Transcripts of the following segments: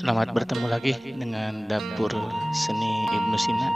Selamat bertemu lagi dengan dapur seni Ibnu Sina.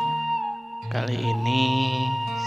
Kali ini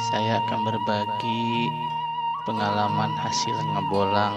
saya akan berbagi pengalaman hasil ngebolang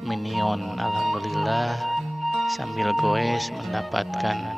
minion. Alhamdulillah sambil goes mendapatkan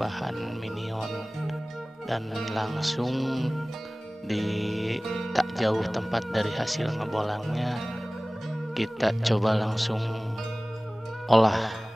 bahan minion dan langsung di tak jauh tempat dari hasil ngebolangnya kita coba langsung olah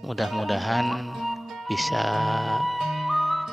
mudah-mudahan bisa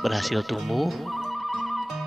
berhasil tumbuh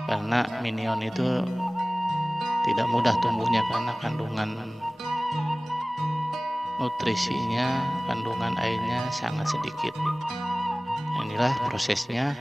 karena minion itu tidak mudah tumbuhnya karena kandungan nutrisinya kandungan airnya sangat sedikit. Inilah prosesnya.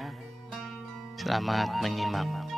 Selamat menyimak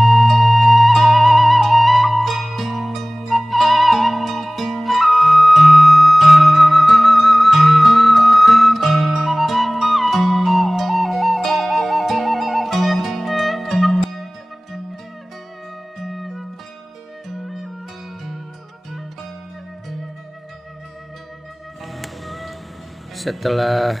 setelah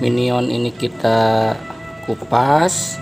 minion ini kita kupas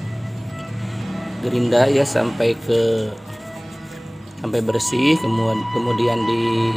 gerinda ya sampai ke sampai bersih kemudian kemudian di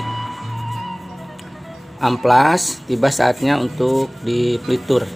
amplas tiba saatnya untuk dipelitur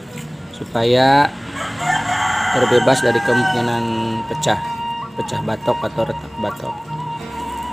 supaya terbebas dari kemungkinan pecah pecah batok atau retak batok.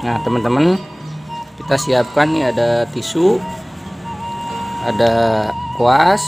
Nah teman-teman kita siapkan nih ada tisu ada kuas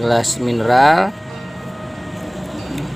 gelas mineral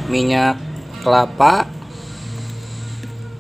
minyak kelapa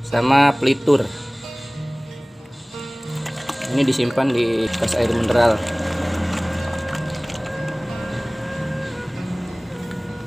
sama pelitur. Ini disimpan di tas air mineral.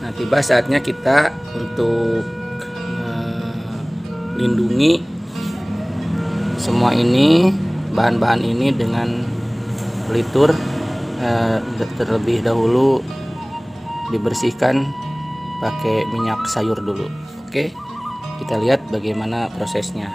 Nah tiba saatnya kita untuk melindungi semua ini bahan-bahan ini dengan pelitur eh, terlebih dahulu dibersihkan pakai minyak sayur dulu. Oke kita lihat bagaimana prosesnya